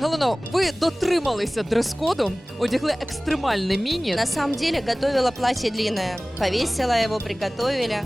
Галино, ви дотрималися дрес-коду, одягли екстремальне міні. На самом деле готовила платье длинное, повесила его, приготовили.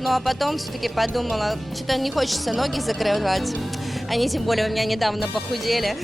Ну а потом все-таки подумала, что-то не хочется ноги закрывать. Они тем более у меня недавно похудели.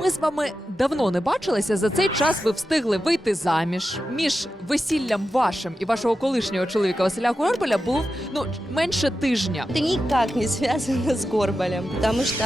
Ми з вами давно не бачилися. За цей час ви встигли вийти заміж. Між весіллям вашим і вашого колишнього чоловіка Василя Горбаля було ну менше тижня. Это никак не связано с Горбалем, потому что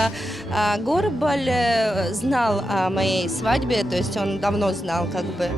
а, Горбаль э, знал о моей свадьбе, то есть он давно знал, как бы.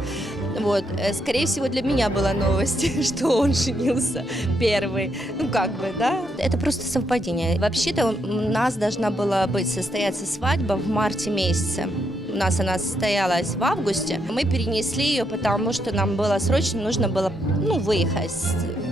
Вот, э, скорее всего, для меня была новость, что он женился первый. Ну, как бы, да. Это просто совпадение. Вообще-то у нас должна была быть состояться свадьба в марте месяце. У нас она состоялась в августе. Мы перенесли ее, потому что нам было срочно нужно было ну, выехать,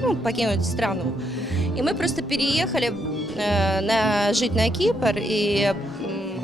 ну, покинуть страну. И мы просто переехали э, на, жить на Кипр и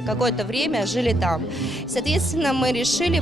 какое-то время жили там. Соответственно, мы решили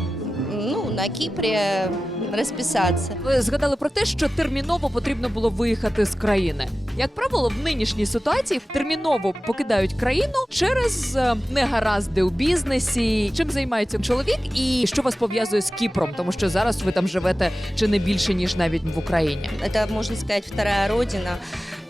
ну, на Кипре расписаться. Ви згадали про те, що терміново потрібно було виїхати з країни. Як правило, в нинішній ситуації терміново покидають країну через е, негаразди у бізнесі. Чим займається чоловік, і що вас пов'язує з Кіпром, тому що зараз ви там живете чи не більше ніж навіть в Україні. Это, можно сказать, вторая родина.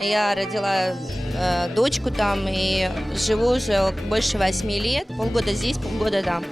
Я родила э, дочку там и живу уже больше восьми лет. Полгода здесь, полгода там.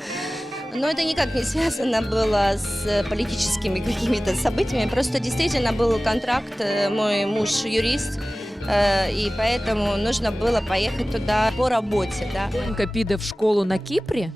Но это никак не связано было с политическими какими-то событиями. Просто действительно был контракт, э, мой муж юрист, э, и поэтому нужно было поехать туда по работе, да. Донька піде в школу на Кіпрі.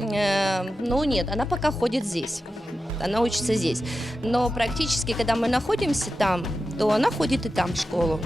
Э, ну нет, она пока ходит здесь. Она учится здесь. Но практически, когда мы находимся там, то она ходит и там в школу.